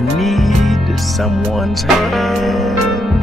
I need someone's hand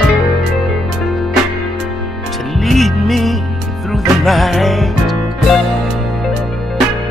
to lead me through the night.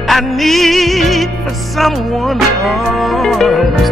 I need for someone's arms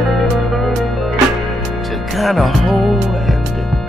to kind of hold and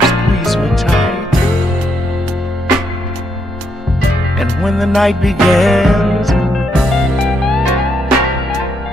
squeeze me tight. And when the night begins,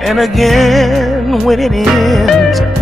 and again when it ends,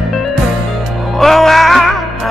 oh, I,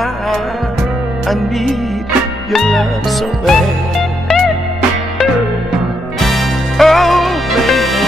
I, need your love so bad. Oh, baby,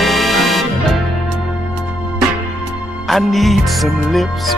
I need some lips.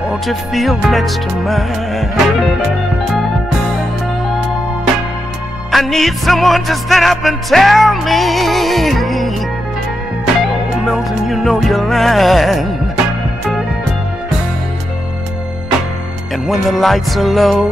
Want to feel next to mine. I need someone to stand up and tell me, oh, Milton, you know you're And when the lights are low,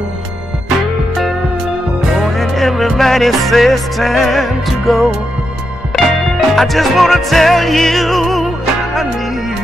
oh, and everybody says time to go, I just want to tell you, I need,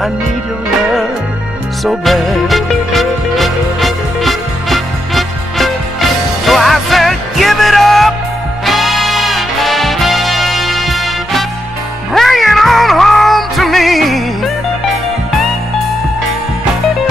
I need your love so bad.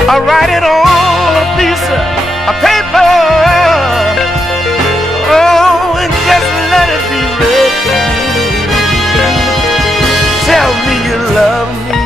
I write it on a piece of paper. Oh, and just let it be read. Tell me you love me.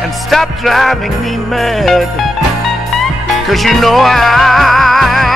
And stop driving me mad. Cause you know I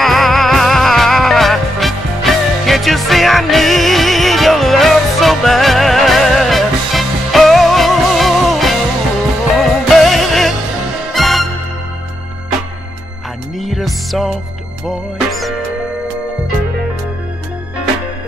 soft voice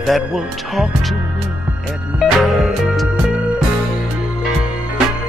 That will talk to me at night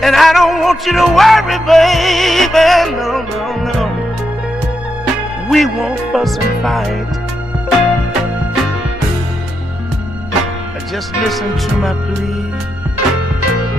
And I don't want you to worry baby No, no, no we won't fuss and fight. Just listen to my plea.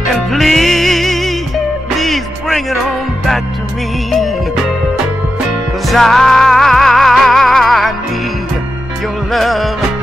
And please, please bring it on back to me. Cause I love.